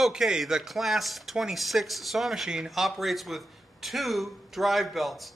Okay, the Class 26 sewing machine operates with two drive belts.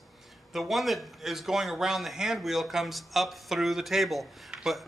The one that is going around the hand wheel comes up through the table, but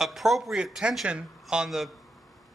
appropriate tension on the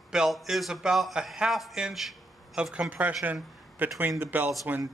belt is about a half inch of compression between the belts when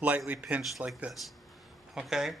lightly pinched like this. Okay?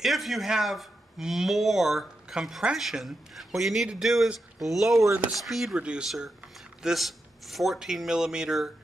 If you have more compression, what you need to do is lower the speed reducer. This 14 millimeter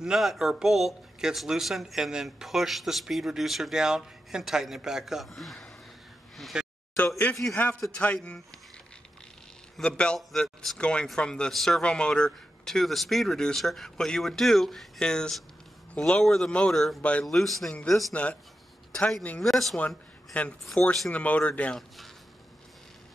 nut or bolt gets loosened and then push the speed reducer down and tighten it back up. Okay. So if you have to tighten the belt that's going from the servo motor to the speed reducer, what you would do is lower the motor by loosening this nut, tightening this one, and forcing the motor down.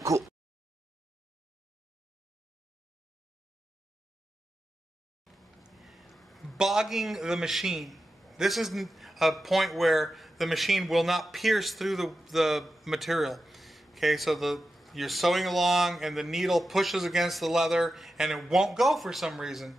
Cool. Bogging the machine. This is a point where the machine will not pierce through the, the material. Okay, so the you're sewing along and the needle pushes against the leather and it won't go for some reason.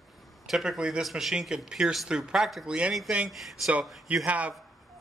Typically, this machine could pierce through practically anything, so you have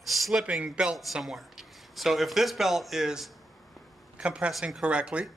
slipping belt somewhere. So if this belt is compressing correctly,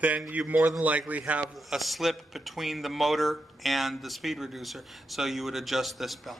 then you more than likely have a slip between the motor and the speed reducer. So you would adjust this belt.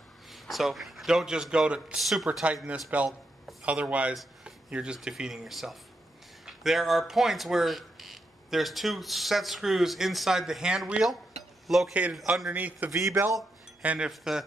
So don't just go to super tighten this belt, otherwise, you're just defeating yourself. There are points where there's two set screws inside the hand wheel located underneath the V belt, and if the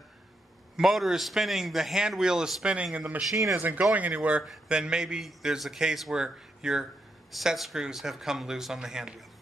motor is spinning, the hand wheel is spinning, and the machine isn't going anywhere, then maybe there's a case where your set screws have come loose on the hand wheel.